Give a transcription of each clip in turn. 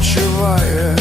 спочиває,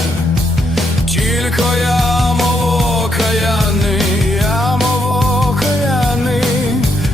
тільки я молокаяний, я молокаяний,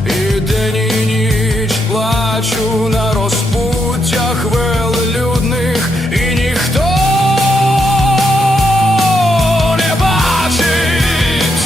і день ніч плачу на розпуттях велелюдних, і ніхто не бачить,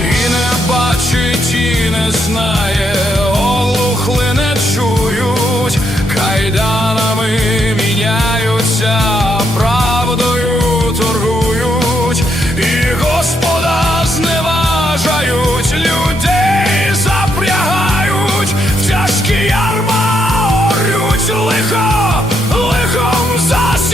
і не бачить, і не знає.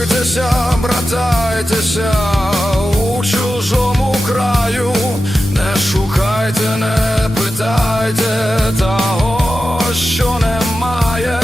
Миритеся, братайтеся у чужому краю, не шукайте, не питайте того, що немає,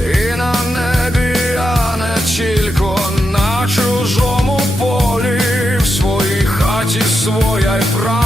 і на небі, а на чужому полі, в своїй хаті своя й права.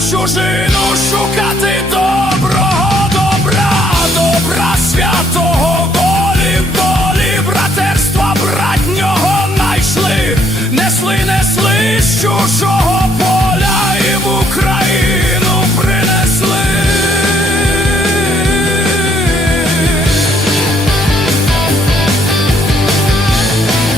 чужину шукати доброго, добра, добра свято.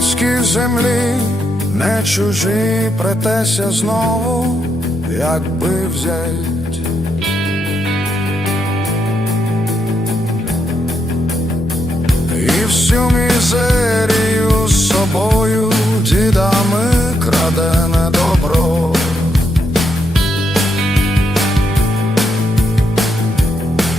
Німецькій землі не чужі претеся знову, якби взять. І всю мізе.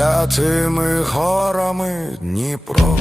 святими горами Дніпро,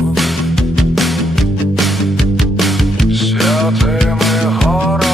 святими горами.